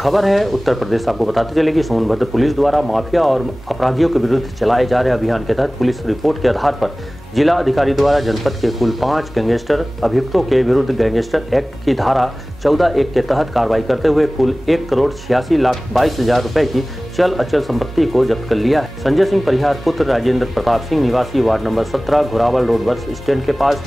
खबर है, उत्तर प्रदेश आपको बताते चले कि सोनभद्र पुलिस द्वारा माफिया और अपराधियों के विरुद्ध चलाए जा रहे अभियान के तहत पुलिस रिपोर्ट के आधार पर जिला अधिकारी द्वारा जनपद के कुल पाँच गैंगस्टर अभियुक्तों के विरुद्ध गैंगस्टर एक्ट की धारा चौदह एक के तहत कार्रवाई करते हुए कुल एक करोड़ छियासी लाख बाईस हज़ार रुपए की चल अचल संपत्ति को जब्त कर लिया है। संजय सिंह परिहार पुत्र राजेंद्र प्रताप सिंह निवासी ward number 17 Ghorawal road bus stand के पास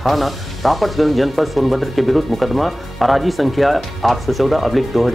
थाना रापटगंज जनपद सोनभद्र के विरुद्ध मुकदमा अराजी संख्या आठ सौ चौदह, अब्लिक दो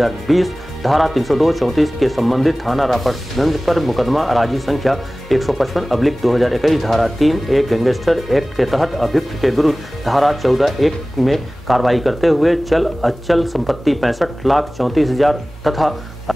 धारा 302 34 के संबंधित थाना रापटगंज पर मुकदमा अराजी संख्या 155 अब्लिक 2021 धारा 3 एक गैंगस्टर एक्ट के तहत अभियुक्त के विरुद्ध धारा 14 एक में कार्रवाई करते हुए चल अचल संपत्ति पैंसठ लाख चौंतीस हज़ार तथा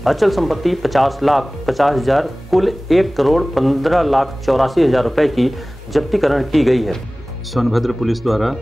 अचल संपत्ति 50 लाख पचास हज़ार कुल एक करोड़ पंद्रह लाख चौरासी हज़ार रुपए की जब्तीकरण की गई है। सोनभद्र पुलिस द्वारा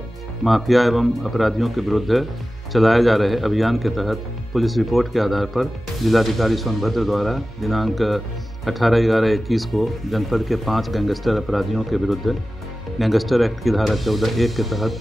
माफिया एवं अपराधियों के विरुद्ध चलाए जा रहे अभियान के तहत पुलिस रिपोर्ट के आधार पर जिलाधिकारी सोनभद्र द्वारा दिनांक 18 ग्यारह इक्कीस को जनपद के पाँच गैंगस्टर अपराधियों के विरुद्ध गैंगस्टर एक्ट की धारा चौदह एक के तहत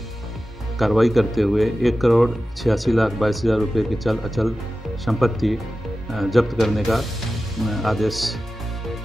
कार्रवाई करते हुए एक करोड़ छियासी लाख बाईस हज़ार रुपये की चल अचल संपत्ति जब्त करने का आदेश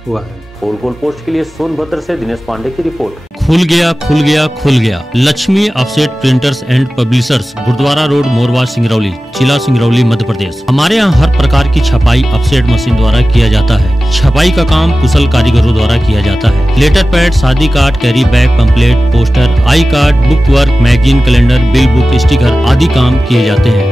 हुआ है। गोल गोल पोस्ट के लिए सोनभद्र से दिनेश पांडे की रिपोर्ट। खुल गया खुल गया खुल गया। Lakshmi offset printers and publishers Gurudwara road Morwa Singrauli जिला सिंगरौली मध्य प्रदेश। हमारे यहाँ हर प्रकार की छपाई अपसेट मशीन द्वारा किया जाता है। छपाई का काम कुशल कारीगरों द्वारा किया जाता है। लेटर पैड शादी card, carry bag pamphlet poster, I card book work magazine, calendar, bill book, sticker आदि काम किए जाते हैं।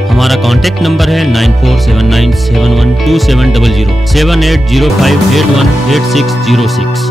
हमारा कॉन्टेक्ट नंबर है nine four seven nine seven one two seven double zero, seven eight zero five eight one eight six zero six.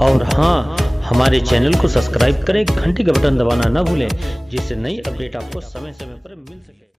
और हाँ हमारे चैनल को सब्सक्राइब करें, घंटी का बटन दबाना न भूलें, जिससे नई अपडेट आपको समय समय पर मिल सके।